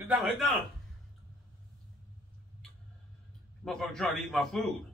Get down, get down. Motherfucker trying to eat my food.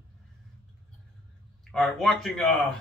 All right, watching uh,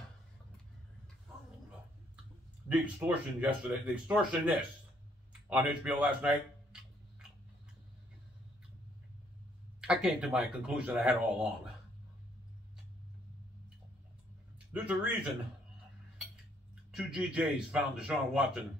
the extortion yesterday, the extortionist on HBO last night. I came to my conclusion I had all along. There's a reason two GJs found Deshaun Watson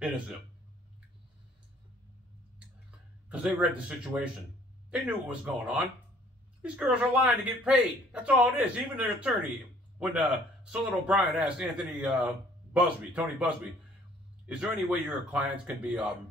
innocent. Because they read the situation. They knew what was going on. These girls are lying to get paid. That's all it is. Even their attorney, when uh, Soledad O'Brien asked Anthony uh, Buzbee, Tony Buzbee, is there any way your clients can be um,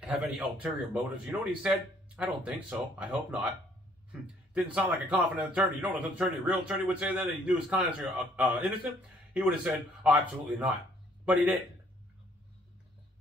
have any ulterior motives? You know what he said? I don't think so. I hope not. Hmm. Didn't sound like a confident attorney. You know what an attorney, a real attorney would say that? He knew his clients were uh, innocent. He would have said, oh, absolutely not. But he didn't.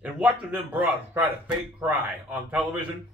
And watching them broads try to fake cry on television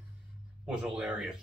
was hilarious.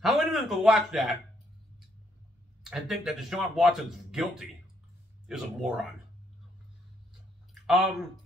How anyone could watch that and think that Deshaun Watson's guilty is a moron. Um,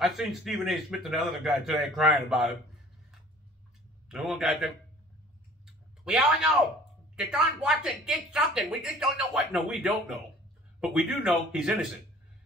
I've seen Stephen A. Smith and another guy today crying about it. The one guy said, we all know Deshaun Watson did something. We just don't know what. No, we don't know. But we do know he's innocent.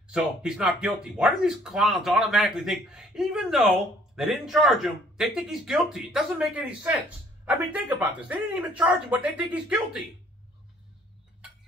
So he's not guilty. Why do these clowns automatically think, even though they didn't charge him, they think he's guilty? It doesn't make any sense. I mean, think about this. They didn't even charge him, but they think he's guilty.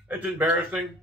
It's embarrassing.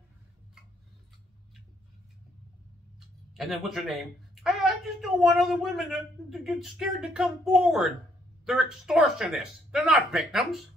And then what's her name? I, I just don't want other women to, to get scared to come forward. They're extortionists. They're not victims.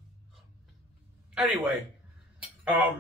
Anyway, um,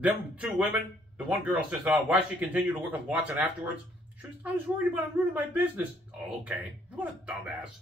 them two women, the one girl says, uh, why she continue to work with Watson afterwards? She was, I was worried about him ruining my business. Oh, okay. What a dumbass.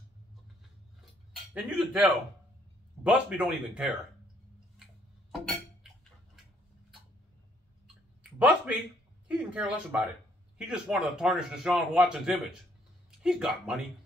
And you can tell, Buzbee don't even care. Buzbee, he didn't care less about it. He just wanted to tarnish Deshaun Watson's image. He's got money.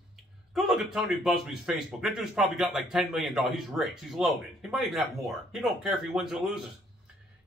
Go look at Tony Buzbee's Facebook. That dude's probably got like $10 million. He's rich. He's loaded. He might even have more. He don't care if he wins or loses.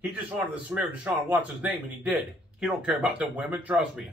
He just wanted to smear Deshaun Watson's name, and he did. He don't care about the women, trust me.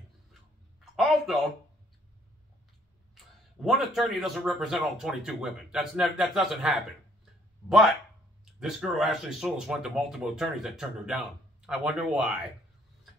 Also, one attorney doesn't represent all 22 women. That's that doesn't happen. But this girl, Ashley Solis, went to multiple attorneys that turned her down. I wonder why.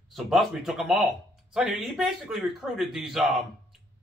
So Buzbee took them all. So he basically recruited these um,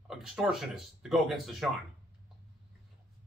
extortionists to go against Deshaun.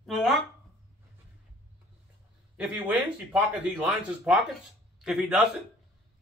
You know what? If he wins, he pockets, he lines his pockets. If he doesn't,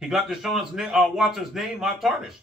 he got Deshaun's uh, Watson's name uh, tarnished.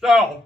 So,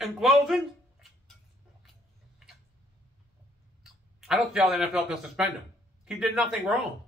in closing, I don't see how the NFL can suspend him. He did nothing wrong.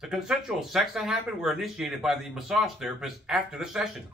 The consensual sex that happened were initiated by the massage therapist after the session.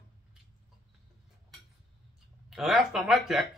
The last time I checked,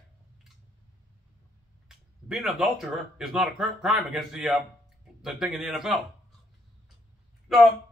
being an adulterer is not a crime against the uh, the thing in the NFL. So,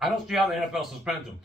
I don't see how the NFL suspends him.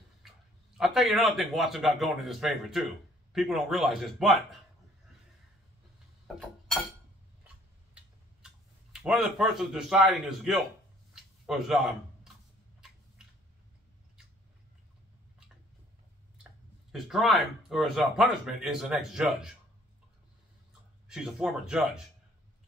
I'll tell you another thing Watson got going in his favor, too. People don't realize this, but one of the persons deciding his guilt was um, his crime or his uh, punishment is the ex-judge. She's a former judge.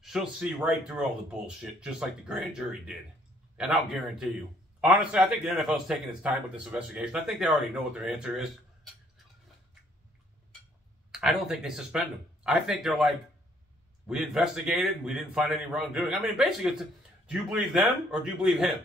She'll see right through all the bullshit, just like the grand jury did. And I'll guarantee you. Honestly, I think the NFL's taking its time with this investigation. I think they already know what their answer is. I don't think they suspend him. I think they're like, we investigated we didn't find any wrongdoing. I mean, basically, do you believe them or do you believe him?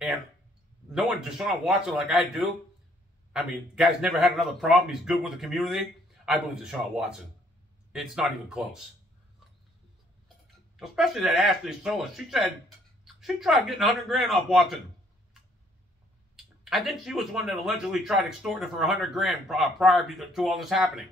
And knowing Deshaun Watson like I do, I mean, guy's never had another problem. He's good with the community. I believe Deshaun Watson. It's not even close. Especially that Ashley Solis. She said she tried getting 100 grand off Watson. I think she was one that allegedly tried extorting her for 100 grand prior to all this happening.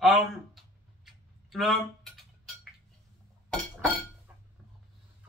Um, no.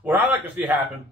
What I'd like to see happen,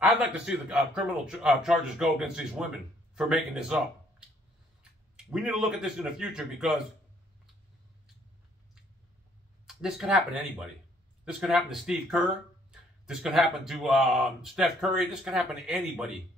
I'd like to see the uh, criminal ch uh, charges go against these women for making this up. We need to look at this in the future because this could happen to anybody. This could happen to Steve Kerr. This could happen to um, Steph Curry. This could happen to anybody.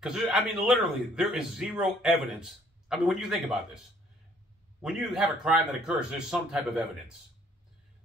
Because, I mean, literally, there is zero evidence. I mean, when you think about this, when you have a crime that occurs, there's some type of evidence.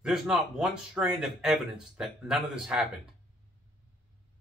There's not one strand of evidence that none of this happened.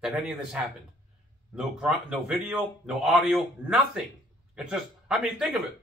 That any of this happened. No crime, no video, no audio, nothing. It's just, I mean, think of it.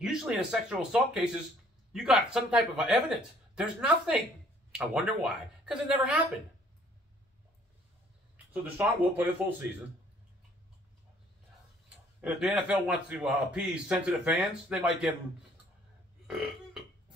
Usually in a sexual assault cases, you got some type of evidence. There's nothing. I wonder why. Because it never happened. So Deshaun will play a full season. And if the NFL wants to uh, appease sensitive fans, they might give him uh,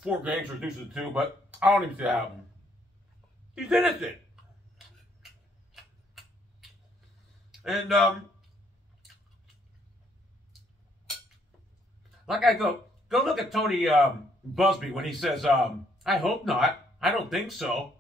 four games reduced to two, but I don't even see that happen. He's innocent. And um, like I go, go look at Tony um, Buzbee when he says, um, "I hope not. I don't think so."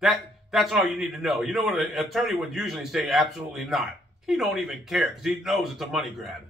That that's all you need to know. You know what an attorney would usually say? Absolutely not. He don't even care because he knows it's a money grab.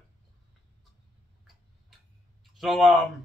So um,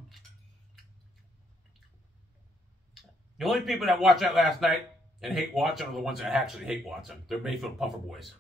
the only people that watch that last night and hate watching are the ones that actually hate watching. They're Mayfield Puffer boys.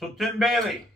So Tim Bailey,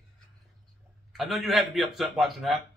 I know you had to be upset watching that.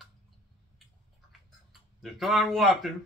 Deshaun Watson,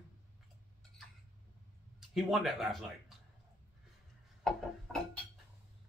he won that last night.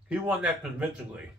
He won that convincingly.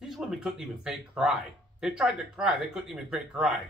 These women couldn't even fake cry. They tried to cry. They couldn't even fake cry.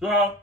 So,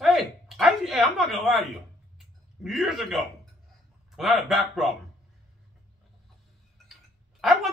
hey, I, I'm not going to lie to you years ago I had a back problem.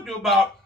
To about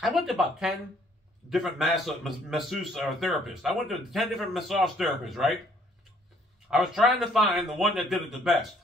I went to about 10 different mass, masseuse or therapists. I went to 10 different massage therapists, right? I was trying to find the one that did it the best.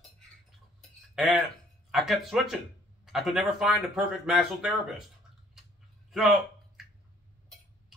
And I kept switching. I could never find the perfect massage therapist. So,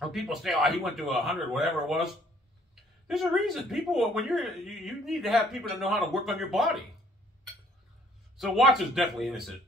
when people say, oh, he went to 100, whatever it was, there's a reason. People, when you're, you, you need to have people that know how to work on your body. So Watson's definitely innocent.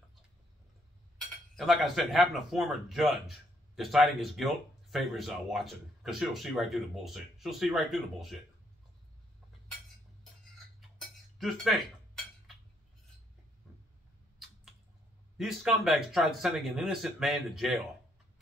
And like I said, having a former judge deciding his guilt favors uh, Watson because she'll see right through the bullshit. She'll see right through the bullshit. Just think. These scumbags tried sending an innocent man to jail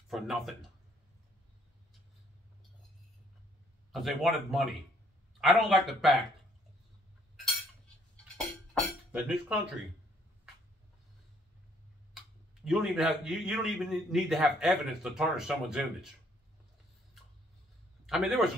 for nothing. because they wanted money. I don't like the fact that this country, you don't even have you, you don't even need to have evidence to tarnish someone's image. I mean, there was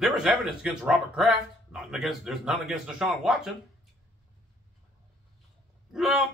there was evidence against Robert Kraft, not against there's none against Deshaun Watson. No.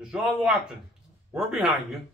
Deshaun Watson, we're behind you.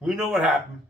We know what happened.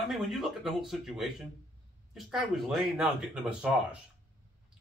I mean, when you look at the whole situation, this guy was laying down getting a massage.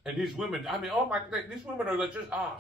And these women, I mean, oh my, these women are just, ah,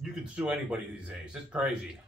you can sue anybody these days. It's crazy.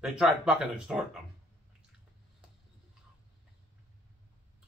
They tried fucking extorting them.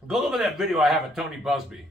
Go look at that video I have of Tony Buzbee.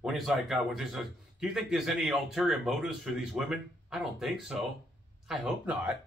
When he's like, uh, when he says, do you think there's any ulterior motives for these women? I don't think so. I hope not.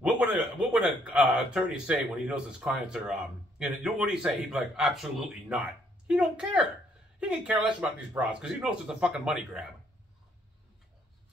What would a what would a uh, attorney say when he knows his clients are um? You know, what would he say? He'd be like, absolutely not. He don't care. He can care less about these broads because he knows it's a fucking money grab.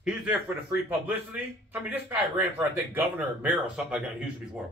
He's there for the free publicity. I mean, this guy ran for I think governor or mayor or something like that in Houston before.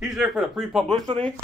He's there for the free publicity.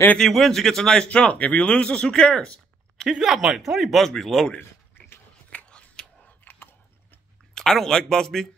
And if he wins, he gets a nice chunk. If he loses, who cares? He's got money. Tony Buzbee's loaded. I don't like Buzbee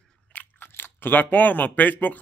because I follow him on Facebook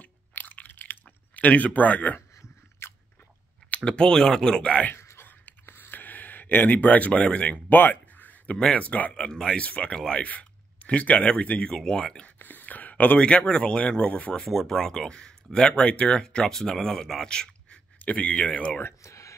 and he's a bragger. Napoleonic little guy. And he brags about everything. But the man's got a nice fucking life. He's got everything you could want. Although he got rid of a Land Rover for a Ford Bronco. That right there drops him down another notch. If he could get any lower.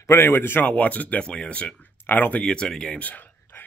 But anyway, Deshaun Watson's definitely innocent. I don't think he gets any games.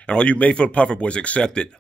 And all you Mayfield Puffer boys accept it.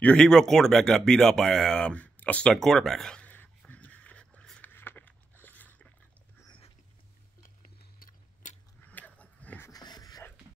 Your hero quarterback got beat up by um, a stud quarterback.